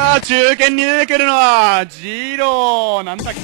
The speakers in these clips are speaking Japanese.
さあ中堅に出てくるのはジローなんだっけ？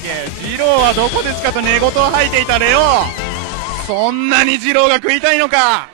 ジローはどこですかと寝言を吐いていたレオ。そんなにジローが食いたいのか？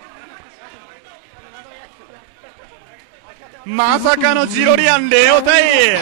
まさかのジロリアンレオ対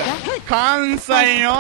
関西の？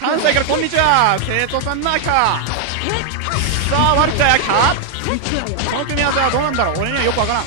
関西からこんにちは。生徒さんの赤。さあ悪くた赤この組み合わせはどうなんだろう？俺にはよくわからん。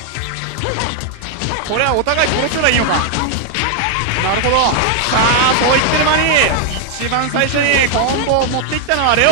これはお互い殺せばいいのか？なるほど。さあそう言ってる間に一番最初にコンボを持っていったのはレオ。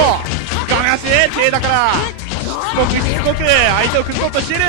画面足手だから。しつこくしつこく相手を崩そうとしている。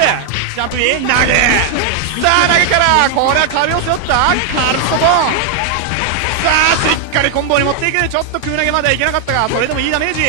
ジャンプに投げ。さあ投げからこれは壁を背負った。カルストボン。さあしっかりコンボに持っていく。ちょっと空投げまではいけなかったがそれでもいいダメージ。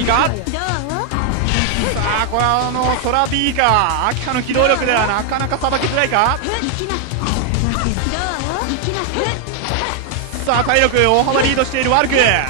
いいか？さあこれはあのソラビーか秋葉の機動力ではなかなかさばきづらいか？さあ体力大幅リードしているワルク。対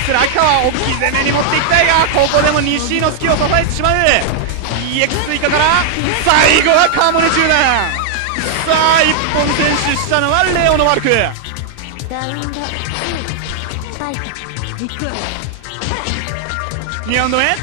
する秋葉は大きい攻めに持っていきたいがここでも西井の隙を支えてしまう。EX 追加から最後はカモネ中断さあ一本選手したのはレオのワルク。2ラウンド目。さ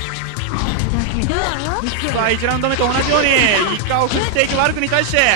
あ1ラウンド目と同じようにイカを振っていくワルクに対して秋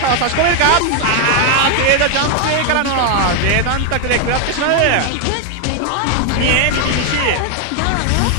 葉は差し込めるか？ああ低打ジャンプ A からの低弾卓で食らってしまう2へ右西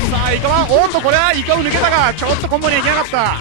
さあイカはおっとこれはイカを抜けたがちょっとコンボにはいけなかった。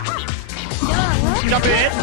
ジャンプ A さ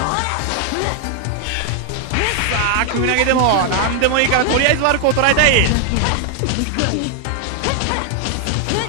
あ組み投げでも何でもいいからとりあえずワルクを捉えたい。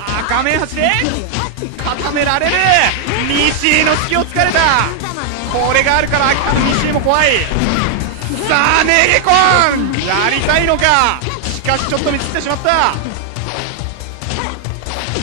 あ画面端で。固められる。西井の隙を突かれた。これがあるから秋田の西井も怖い。さあ投げ込んやりたいのか。しかしちょっとミスってしまった。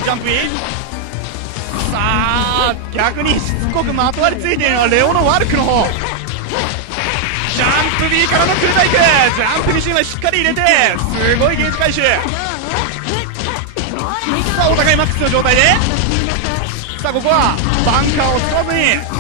ジャンプイン。さあ逆にしつこくまとわりついているのはレオのワルクの方。ジャンプ B からのクルタイク。ジャンプミシンはしっかり入れてすごいゲージ回収。さあお互いマックスの状態で。さあここはバンカーを使わずに。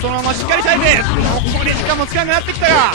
そのまましっかり耐えてここで時間もつかなくなってきたが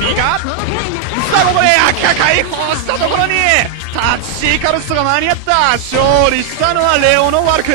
右かさあここで赤解放したところにタッチシーカルストが間に合った。勝利したのはレオのワルク。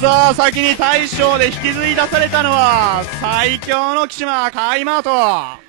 さあ先に大将で引きずり出されたのは最強の岸間カイマート。さ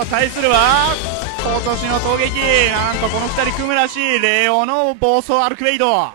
あ対するは今年の攻撃。なんとこの2人組むらしいレオの暴走アルクベイド。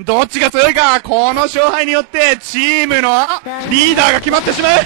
どっちが強いかこの勝敗によってチームのリーダーが決まってしまう。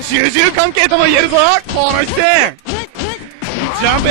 主従関係とも言えるぞこの一戦。ジャンプ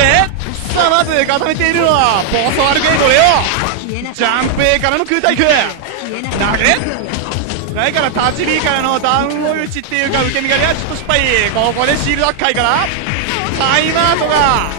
さあまず固めているのは暴走アルクベイドレオ。ジャンプ A からの空対空。投げないから立ち B からのダウン追い打ちっていうか受け身がりはちょっと失敗。ここでシールド破壊から。タイマートが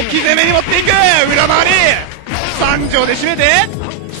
置き攻めに持っていく。裏回り。三条で締めて。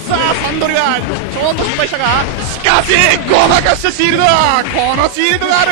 さあサンドルがちょっと心配したがしかしごまかしたシールド。このシールドがある。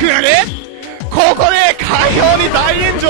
空投げ？ここで海洋に大炎上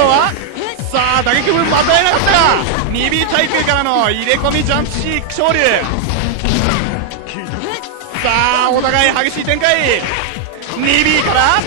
あ打撃分またえなかった。が 2B 対空からの入れ込みジャンプシーク昇竜さあお互い激しい展開。2B から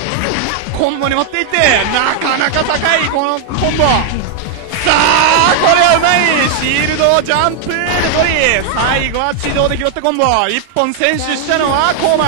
コンボに持っていってなかなか高いこのコンボ。さあこれはうまい。シールドをジャンプで取り最後は地上で拾ったコンボ。1本選手したのはコーマ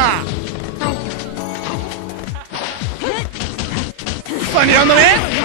さあ2ラウンド目。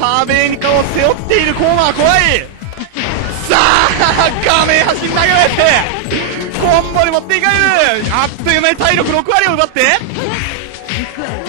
壁に顔を背負っているコーマは怖い。さあ画面端に投げられてコンボに持っていかれる。あっという間に体力6割を奪って。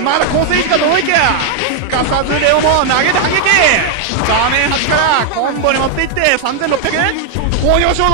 まだ構成いくかと思いきやすかさずレオも投げて反撃画面端からコンボに持っていって3600放尿衝動。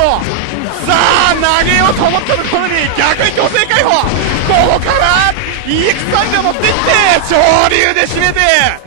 さあ投げようと思ったところに逆に強制解放。ここから EX3 で持っていって昇竜で締めて。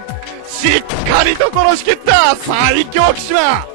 しっかりと殺しきった。最強岸間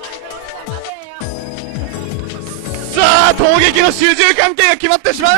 さあ攻撃の主従関係が決まってしまう。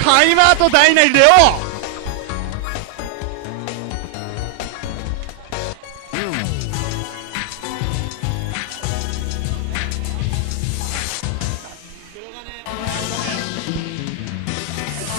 カイマーとダイナイレオ。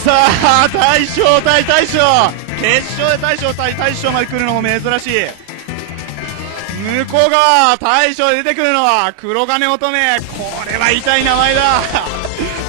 さあ大将対大将。決勝で大将対大将まで来るのも珍しい。向こう側大将で出てくるのは黒金乙女。これは痛い名前だ。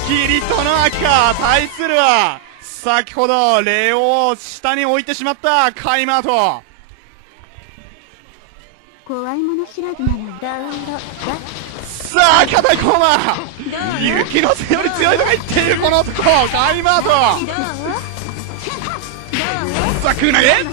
キリトの秋か対するは先ほどレオを下に置いてしまったカイマート。怖いもの知らずならダウンロださあ硬いコーマー雪の背より強いとか言っているこの男カイマート。さあ空投げ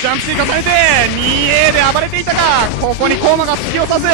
ジャンプシー重ねて 2A で暴れていたがここにコーマが突き落とす。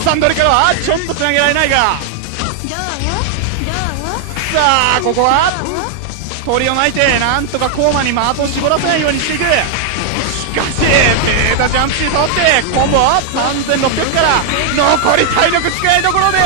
スタンドリからはちょっとつなげられないが。さあここは鳥を巻いてなんとかコーマに的を絞らせないようにしていく。しかしベータジャンプシー通ってコンボ3600から残り体力使いどころで。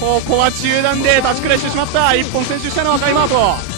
ここは中段で立ちくらいしてしまった。1本先取したのはカイマート。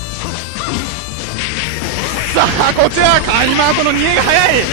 さあこちらカイマートの 2A が速い。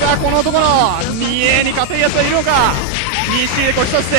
さあこの男の 2A に勝てるやつはいるのか。2C でこしとして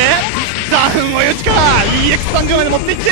ダウンを打ちから EX 30まで持っていって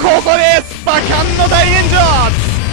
ここでスパキャンの大炎上。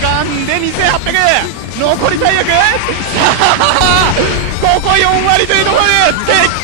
掴んで2800残り体力さあここ4割というところで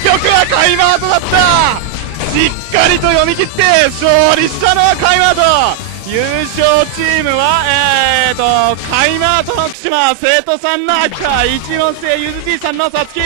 結局はカイマートだった。しっかりと読み切って勝利したのはカイマート優勝チームは、えーと、カイマートの福島、生徒さんの秋田、一ノ瀬ゆずじいさんのさつき、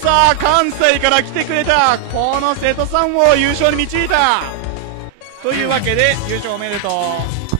さあ、関西から来てくれた、この生徒さんを優勝に導いた。というわけで、優勝おめでとう。